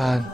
Sen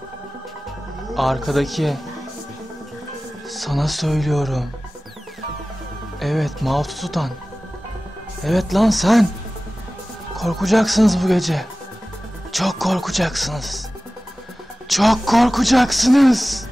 arkadaki sana söylüyorum. Evet mouse'u tutan. Evet lan sen. Korkacaksınız bu gece. Çok korkacaksınız. Çok korkacaksınız.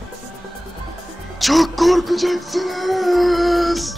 Çok korkacaksınız.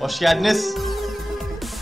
Hoş geldiniz.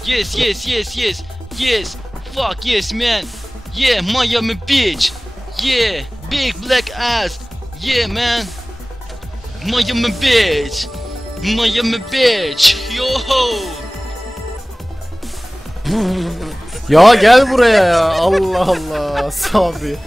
Yes, yes, yes, yes, yes. Fuck yes, man. Yeah, Miami Beach. Yeah, big black ass. Yeah, man. Miami Beach. Miami Beach. Yo ho. Ya gel buraya ya. Allah Allah. Sabri.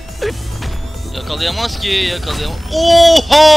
Yakalayamaz ki, yakalayamaz. Oho!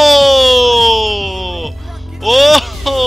Oho!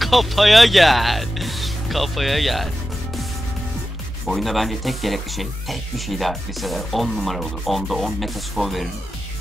Kafaya gel. Kafaya gel. Oyunda bence tek gerekli şey, tek bir şey daha ekleseler 10 numara olur. 10'da 10 metascore veririm.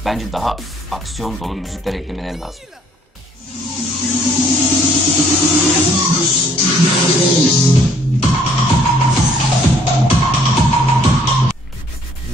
Bence daha aksiyon dolu müzikler eklemeleri lazım.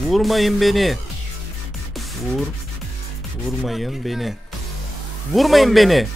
Vurmayın beni. Vur. Vurmayın beni. Vurmayın beni.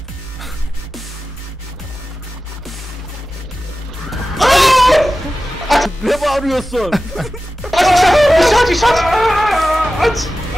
Bağırıyorsun? Aç aç aç. Aç.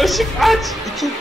Işık aç. İki.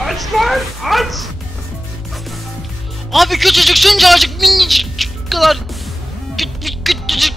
Aç lan aç. Abi küçücük şuncacık minicik kadar küçücük küçücük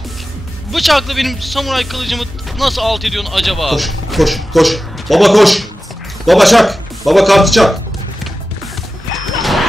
bıçakla benim samuray kılıcımı nasıl alt ediyorsun acaba? Koş, koş, koş. Baba koş. Baba çak. Baba kartı çak.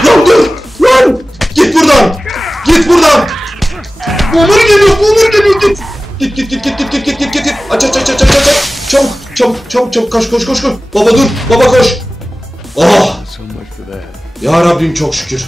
Lan dur. Lan. Git buradan. Git buradan. Bumur geliyor, bumur geliyor. Git. Git, git, git, git, git, git, git, git, git, git. Aç, aç, aç, aç, aç, aç. Çabuk, çabuk, çabuk, çabuk. Koş, koş, koş, koş. Baba dur. Baba koş. Oh. Ya Rabbim çok şükür.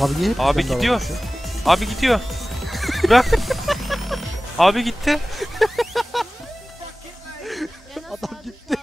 Abi niye Abi gidiyor. Abi gidiyor. Bırak. Abi gitti. Adam gitti.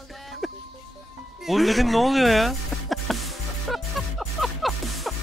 Oğlum dedim ne oluyor ya?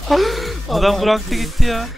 Adam bıraktı gitti ya.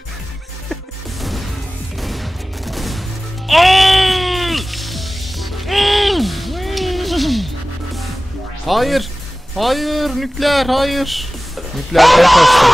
Hayır. Hayır nükleer hayır. Nükleerden kaçtı.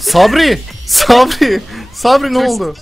Sabri! Sabri! Sabri ne oldu?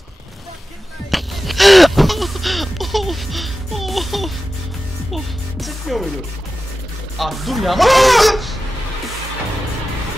Çıkmıyor muydu? Ah dur ya.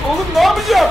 Oğlum ne yapacağım?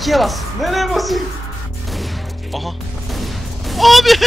İkiye bas. Nereye basayım? Aha. Abi!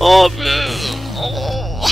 Abi! Oh.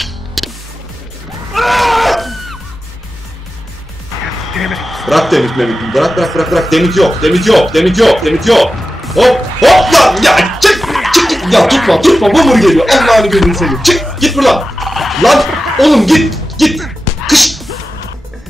Bırak demit memit. Bırak bırak bırak bırak. Demit yok. Demit yok. Demit yok. Demit yok. Hop hop lan ya çık çık git ya tutma tutma bumur geliyor Allah'ını gözünü seveyim çık git buradan lan oğlum git git kış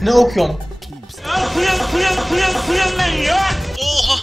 Ne okuyorsun? Oha!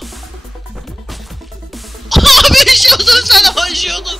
Abi işiyorsun sen işiyordun.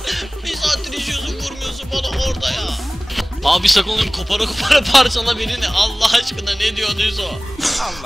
İşiyorsun vurmuyorsun bana orada ya. Abi sakın oğlum kopara kopara parçala birini Allah aşkına ne diyorduysa o.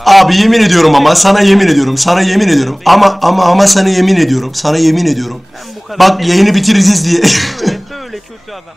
Abi yemin ediyorum ama sana yemin ediyorum sana yemin ediyorum ama ama ama sana yemin ediyorum sana yemin ediyorum Ben bu kadar bak yayını bitireceğiz diye böyle, böyle kötü adam.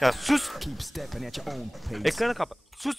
Ya sus. Ekranı kapat. Sus.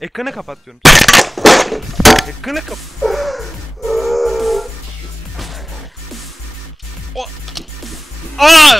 Ekranı kapat diyorum. Ekranı kapat. Aa!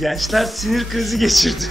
Gençler sinir krizi geçirdi.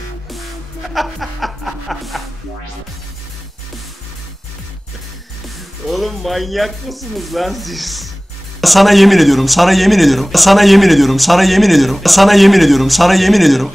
Oğlum manyak mısınız lan siz? sana yemin ediyorum sana yemin ediyorum sana yemin ediyorum sana yemin ediyorum sana yemin ediyorum sana yemin ediyorum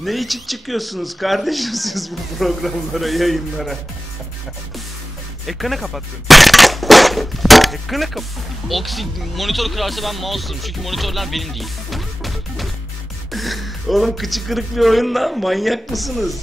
Ne içip çıkıyorsunuz kardeşim siz bu programlara, yayınlara? Ekranı kapat Ekranı kapat. Oksi monitör kırarsa ben mouse'um çünkü monitörler benim değil. Oğlum kıçı kırık bir oyun lan manyak mısınız?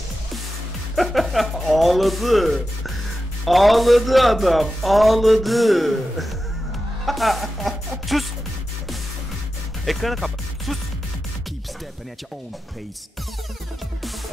ağladı. Ağladı adam. Ağladı. Sus. Ekranı kapat. Sus.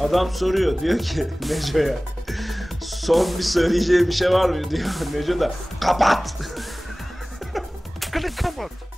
Adam soruyor diyor ki Neco'ya. Son bir söyleyeceği bir şey var mı diyor. Neco da kapat. Ekranı kapat.